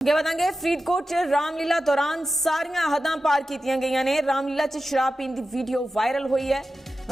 ਅੱਗੇ ਵਧਾਂਗੇ। ਫਰੀਦਕੋਟ ਚ ਰਾਮਲੀਲਾ ਦੌਰਾਨ ਸਾਰੀਆਂ ਹੱਦਾਂ ਪਾਰ ਕੀਤੀਆਂ ਗਈਆਂ ਨੇ। ਰਾਮਲੀਲਾ ਚ ਸ਼ਰਾਬ ਪੀਣ ਦੀ ਵੀਡੀਓ ਵਾਇਰਲ ਹੋਈ ਹੈ।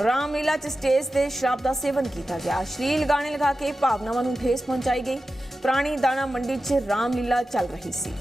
ਰਾਮਲੀਲਾ ਚ ਸਟੇਜ ਤੇ ਸ਼ਰਾਬ ਦਾ ਸੇਵਨ ਕੀਤਾ ਗਿਆ। ਅਸ਼ਲੀਲ ਗਾਣੇ ਲਗਾ ਕੇ ਭਾਵਨਾਵਾਂ ਨੂੰ ਠੇਸ ਪਹੁੰਚਾਈ ਗਈ। ਪ੍ਰਾਣੀ ਦਾਣਾ ਮੰਡੀ ਚ ਰਾਮਲੀਲਾ ਚੱਲ ਰਹੀ ਸੀ।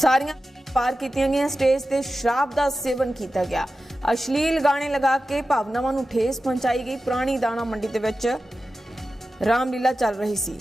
ਸਾਰੀਆਂ ਪਾਰ ਕੀਤੀਆਂ ਗਈਆਂ। ਸਟੇਜ ਤੇ ਸ਼ਰਾਬ ਦਾ ਸੇਵਨ ਕੀਤਾ ਗਿਆ। ਅਸ਼ਲੀਲ ਗਾਣੇ ਲਗਾ ਕੇ ਭਾਵਨਾਵਾਂ ਨੂੰ ਠੇਸ ਪਹੁੰਚਾਈ ਗਈ। ਪੁਰਾਣੀ ਦਾਣਾ ਮੰਡੀ ਦੇ ਵਿੱਚ ਰਾਮਲੀਲਾ ਚੱਲ ਰਹੀ ਸੀ।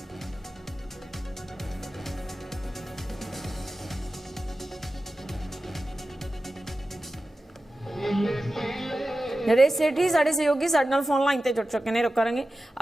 ਨਰੇਸ਼ ਸੇਠੀ ਸਾਡੇ ਸਹਿਯੋਗੀ ਸਾਡੇ ਨਾਲ ਫੋਨ ਲਾਈਨ ਤੇ ਜੁੜ ਚੁੱਕੇ ਨੇ, ਰੁਕ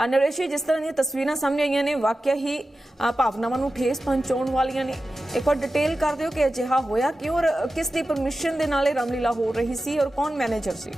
ਨਰੇਸ਼ ਜੀ, ਜਿਸ ਤਰ੍ਹਾਂ ਦੀਆਂ ਤਸਵੀਰਾਂ ਸਾਹਮਣੇ ਆਈਆਂ ਨੇ, ਵਾਕਿਆ ਹੀ ਭਾਵਨਾਵਾਂ ਨੂੰ ਠੇਸ ਪਹੁੰਚਾਉਣ ਵਾਲੀਆਂ ਨੇ। ਇੱਕ ਵਾਰ ਡਿਟੇਲ ਕਰ ਦਿਓ ਕਿ ਅਜਿਹਾ ਹੋਇਆ ਕਿਉਂ ਔਰ ਕਿਸ ਦੀ ਪਰਮਿਸ਼ਨ ਦੇ ਨਾਲ ਇਹ ਰਾਮਲੀਲਾ ਹੋ ਰਹੀ ਸੀ ਔਰ ਕੌਣ ਮੈਨੇਜਰ ਸੀ?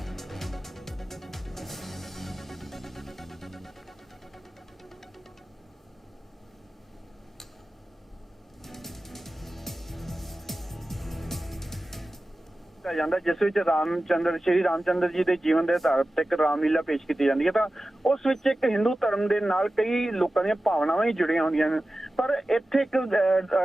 ਕੀਤਾ ਜਾਂਦਾ ਜਿਸ ਵਿੱਚ ਰਾਮਚੰਦਰ ਸ਼੍ਰੀ ਰਾਮਚੰਦਰ ਜੀ ਦੇ ਜੀਵਨ ਦੇ ਆਧਾਰ ਤੇ ਇੱਕ ਰਾਮਲੀਲਾ ਪੇਸ਼ ਕੀਤੀ ਜਾਂਦੀ ਹੈ। ਤਾਂ ਉਸ ਵਿੱਚ ਇੱਕ ਹਿੰਦੂ ਧਰਮ ਦੇ ਨਾਲ ਕਈ ਲੋਕਾਂ ਦੀਆਂ ਭਾਵਨਾਵਾਂ ਹੀ ਜੁੜੀਆਂ ਹੁੰਦੀਆਂ ਨੇ ਪਰ ਇੱਥੇ ਇੱਕ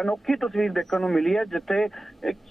ਅਨੋਖੀ ਤਸਵੀਰ ਦੇਖਣ ਨੂੰ ਮਿਲੀ ਹੈ ਜਿੱਥੇ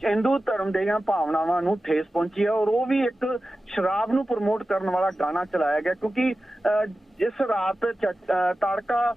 ਹਿੰਦੂ ਧਰਮ ਦੀਆਂ ਭਾਵਨਾਵਾਂ ਨੂੰ ਠੇਸ ਪਹੁੰਚੀ ਹੈ ਔਰ ਉਹ ਵੀ ਇੱਕ ਸ਼ਰਾਬ ਨੂੰ ਪ੍ਰਮੋਟ ਕਰਨ ਵਾਲਾ ਗਾਣਾ ਚਲਾਇਆ ਗਿਆ। ਕਿਉਂਕਿ ਅਹ, ਜਿਸ ਰਾਤ ਅਹ, ਤਾੜਕਾ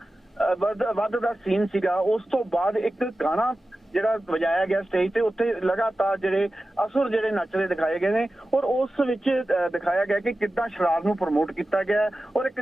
ਵੱਧ ਵੱਧ ਦਾ ਸੀਨ ਸੀਗਾ ਉਸ ਤੋਂ ਬਾਅਦ ਇੱਕ ਗਾਣਾ ਜਿਹੜਾ ਵਜਾਇਆ ਗਿਆ ਸਟੇਜ ਤੇ ਉੱਥੇ ਲਗਾਤਾਰ ਜਿਹੜੇ ਅਸੁਰ ਜਿਹੜੇ ਨੱਚਦੇ ਦਿਖਾਏ ਗਏ ਨੇ ਔਰ ਉਸ ਵਿੱਚ ਦਿਖਾਇਆ ਗਿਆ ਕਿ ਕਿੱਦਾਂ ਸ਼ਰਾਬ ਨੂੰ ਪ੍ਰਮੋਟ ਕੀਤਾ ਗਿਆ ਔਰ ਇੱਕ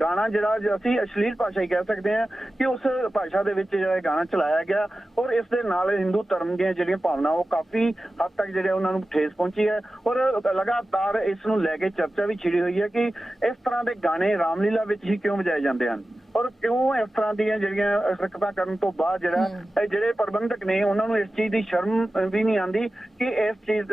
ਗਾਣਾ ਜਿਹੜਾ ਅਸੀਂ ਅਸ਼ਲੀਲ ਭਾਸ਼ਾ ਹੀ ਕਹਿ ਸਕਦੇ ਹਾਂ ਕਿ ਉਸ ਭਾਸ਼ਾ ਦੇ ਵਿੱਚ ਜਿਹੜਾ ਗਾਣਾ ਚਲਾਇਆ ਗਿਆ ਔਰ ਇਸ ਦੇ ਨਾਲ ਹਿੰਦੂ ਧਰਮ ਦੀਆਂ ਜਿਹੜੀਆਂ ਭਾਵਨਾਵਾਂ, ਉਹ ਕਾਫੀ ਹੱਦ ਤੱਕ ਜਿਹੜੇ ਉਹਨਾਂ ਨੂੰ ਠੇਸ ਪਹੁੰਚੀ ਹੈ ਔਰ ਲਗਾਤਾਰ ਇਸ ਨੂੰ ਲੈ ਕੇ ਚਰਚਾ ਵੀ ਛਿੜੀ ਹੋਈ ਹੈ ਕਿ ਇਸ ਤਰ੍ਹਾਂ ਦੇ ਗਾਣੇ ਰਾਮਲੀਲਾ ਵਿੱਚ ਹੀ ਕਿਉਂ ਵਜਾਏ ਜਾਂਦੇ ਹਨ? ਔਰ ਕਿਉਂ ਇਸ ਤਰ੍ਹਾਂ ਦੀਆਂ ਜਿਹੜੀਆਂ ਹਰਕਤਾਂ ਕਰਨ ਤੋਂ ਬਾਅਦ ਜਿਹੜਾ ਇਹ ਜਿਹੜੇ ਪ੍ਰਬੰਧਕ ਨੇ ਉਹਨਾਂ ਨੂੰ ਇਸ ਚੀਜ਼ ਦੀ ਸ਼ਰਮ ਵੀ ਨਹੀਂ ਆਉਂਦੀ ਕਿ ਇਸ ਚੀਜ਼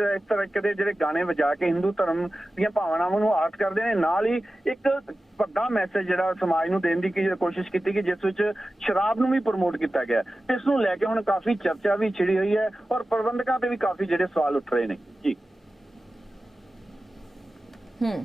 ਇਸ ਤਰ੍ਹਾਂ ਦੇ ਜਿਹੜੇ ਗਾਣੇ ਵਜਾ ਕੇ ਹਿੰਦੂ ਧਰਮ ਦੀਆਂ ਭਾਵਨਾਵਾਂ ਨੂੰ ਆਰਟ ਕਰਦੇ ਨੇ ਨਾਲ ਹੀ ਇੱਕ ਵੱਡਾ ਮੈਸੇਜ ਜਿਹੜਾ ਸਮਾਜ ਨੂੰ ਦੇਣ ਦੀ ਕੋਸ਼ਿਸ਼ ਕੀਤੀ ਕਿ ਜਿਸ ਵਿੱਚ ਸ਼ਰਾਬ ਨੂੰ ਵੀ ਪ੍ਰਮੋਟ ਕੀਤਾ ਗਿਆ। ਇਸ ਨੂੰ ਲੈ ਕੇ ਹੁਣ ਕਾਫੀ ਚਰਚਾ ਵੀ ਛਿੜੀ ਹੋਈ ਹੈ ਔਰ ਪ੍ਰਬੰਧਕਾਂ ਤੇ ਵੀ ਕਾਫੀ ਜਿਹੜੇ ਸਵਾਲ ਉੱਠ ਰਹੇ ਨੇ। ਜੀ। ਹੂੰ।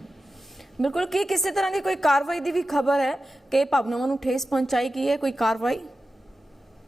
ਬਿਲਕੁਲ, ਕੀ ਕਿਸੇ ਤਰ੍ਹਾਂ ਦੀ ਕੋਈ ਕਾਰਵਾਈ ਦੀ ਵੀ ਖਬਰ ਹੈ ਕਿ ਭਾਵਨਾਵਾਂ ਨੂੰ ਠੇਸ ਪਹੁੰਚਾਈ ਗਈ ਹੈ? ਕੋਈ ਕਾਰਵਾਈ?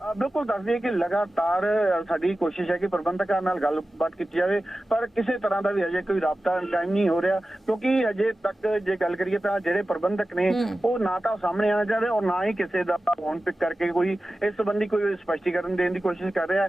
ਬਿਲਕੁਲ ਦੱਸ ਦਈਏ ਕਿ ਲਗਾਤਾਰ ਸਾਡੀ ਕੋਸ਼ਿਸ਼ ਹੈ ਕਿ ਪ੍ਰਬੰਧਕਾਂ ਨਾਲ ਗੱਲਬਾਤ ਕੀਤੀ ਜਾਵੇ ਪਰ ਕਿਸੇ ਤਰ੍ਹਾਂ ਦਾ ਵੀ ਅਜੇ ਕੋਈ ਰਾਬਤਾ ਕਾਇਮ ਨਹੀਂ ਹੋ ਰਿਹਾ ਕਿਉਂਕਿ ਅਜੇ ਤੱਕ ਜੇ ਗੱਲ ਕਰੀਏ ਤਾਂ ਜਿਹੜੇ ਪ੍ਰਬੰਧਕ ਨੇ ਉਹ ਨਾ ਤਾਂ ਸਾਹਮਣੇ ਆਣਾ ਚਾਹ ਰਹੇ ਔਰ ਨਾ ਹੀ ਕਿਸੇ ਦਾ ਫੋਨ ਪਿਕ ਕਰਕੇ ਕੋਈ ਇਸ ਸੰਬੰਧੀ ਕੋਈ ਸਪਸ਼ਟੀਕਰਨ ਦੇਣ ਦੀ ਕੋਸ਼ਿਸ਼ ਕਰ ਰਿਹਾ।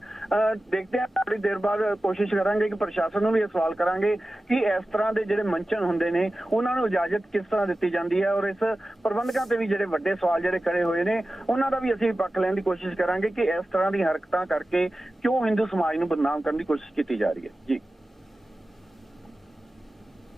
ਦੇਖਦੇ ਹਾਂ ਥੋੜੀ ਦੇਰ ਬਾਅਦ ਕੋਸ਼ਿਸ਼ ਕਰਾਂਗੇ ਕਿ ਪ੍ਰਸ਼ਾਸਨ ਨੂੰ ਵੀ ਇਹ ਸਵਾਲ ਕਰਾਂਗੇ ਕਿ ਇਸ ਤਰ੍ਹਾਂ ਦੇ ਜਿਹੜੇ ਮੰਚਨ ਹੁੰਦੇ ਨੇ ਉਹਨਾਂ ਨੂੰ ਇਜਾਜ਼ਤ ਕਿਸ ਤਰ੍ਹਾਂ ਦਿੱਤੀ ਜਾਂਦੀ ਹੈ? ਔਰ ਇਸ ਪ੍ਰਬੰਧਕਾਂ ਤੇ ਵੀ ਜਿਹੜੇ ਵੱਡੇ ਸਵਾਲ ਜਿਹੜੇ ਖੜੇ ਹੋਏ ਨੇ ਉਹਨਾਂ ਦਾ ਵੀ ਅਸੀਂ ਪੱਖ ਲੈਣ ਦੀ ਕੋਸ਼ਿਸ਼ ਕਰਾਂਗੇ। ਕਿ ਇਸ ਤਰ੍ਹਾਂ ਦੀ ਹਰਕਤਾਂ ਕਰਕੇ ਕਿਉਂ ਹਿੰਦੂ ਸਮਾਜ ਨੂੰ ਬਦਨਾਮ ਕਰਨ ਦੀ ਕੋਸ਼ਿਸ਼ ਕੀਤੀ ਜਾ ਰਹੀ ਹੈ ਜੀ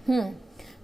ਹੂੰ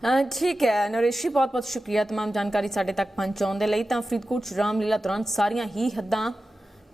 ਅ, ਠੀਕ ਹੈ ਨਰੇਸ਼ੀ ਬਹੁਤ ਬਹੁਤ ਸ਼ੁਕਰੀਆ तमाम ਜਾਣਕਾਰੀ ਸਾਡੇ ਤੱਕ ਪਹੁੰਚਾਉਣ ਦੇ ਲਈ ਤਾਂ ਫਰੀਦਕੋਟ 'ਚ ਰਾਮਲੀਲਾ ਦੌਰਾਨ ਸਾਰੀਆਂ ਹੀ ਹੱਦਾਂ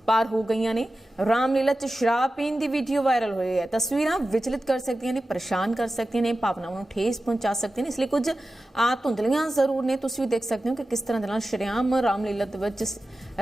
ਪਾਰ ਹੋ ਗਈਆਂ ਨੇ। ਰਾਮਲੀਲਾ 'ਚ ਸ਼ਰਾਬ ਪੀਣ ਦੀ ਵੀਡੀਓ ਵਾਇਰਲ ਹੋਈ ਹੈ। ਤਸਵੀਰਾਂ ਵਿਚਲਿਤ ਕਰ ਸਕਦੀਆਂ ਨੇ, ਪਰੇਸ਼ਾਨ ਕਰ ਸਕਦੀਆਂ ਨੇ, ਭਾਵਨਾਵਾਂ ਨੂੰ ਠੇਸ ਪਹੁੰਚਾ ਸਕਦੀਆਂ ਨੇ। ਇਸ ਲਈ ਕੁਝ ਆ ਧੁੰਦਲੀਆਂ ਜ਼ਰੂਰ ਨੇ। ਤੁਸੀਂ ਵੀ ਦੇਖ ਸਕਦੇ ਹੋ ਕਿ ਕਿਸ ਤਰ੍ਹਾਂ ਦੇ ਨਾਲ ਸ਼ਰਿਆਮ ਰਾਮਲੀਲਾ ਦੇ ਵਿੱਚ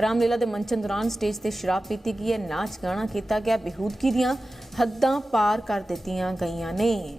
ਰਾਮਲੀਲਾ ਦੇ ਮੰਚਨ ਦੌਰਾਨ ਸਟੇਜ ਤੇ ਸ਼ਰਾਬ ਪੀਤੀ ਗਈ ਹੈ। ਨਾਚ ਗਾਣਾ ਕੀਤਾ ਗਿਆ। ਬੇਹੂਦਗੀ ਦੀਆਂ ਹੱਦਾਂ ਪਾਰ ਕਰ ਦਿੱਤੀਆਂ ਗਈਆਂ ਨੇ।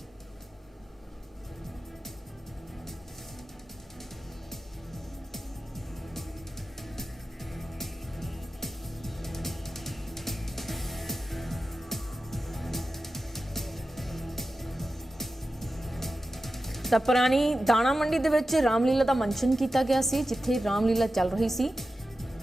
ਤਾਂ ਪੁਰਾਣੀ ਦਾਣਾ ਮੰਡੀ ਦੇ ਵਿੱਚ ਰਾਮਲੀਲਾ ਦਾ ਮੰਚਨ ਕੀਤਾ ਗਿਆ ਸੀ, ਜਿੱਥੇ ਰਾਮਲੀਲਾ ਚੱਲ ਰਹੀ ਸੀ।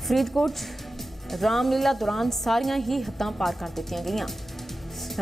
ਫਰੀਦਕੋਟ 'ਚ ਰਾਮਲੀਲਾ ਦੌਰਾਨ ਸਾਰੀਆਂ ਹੀ ਹੱਦਾਂ ਪਾਰ ਕਰ ਦਿੱਤੀਆਂ ਗਈਆਂ।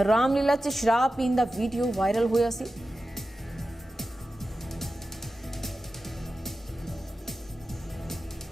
ਰਾਮਲੀਲਾ 'ਚ ਸ਼ਰਾਬ ਪੀਣ ਦਾ ਵੀਡੀਓ ਵਾਇਰਲ ਹੋਇਆ ਸੀ।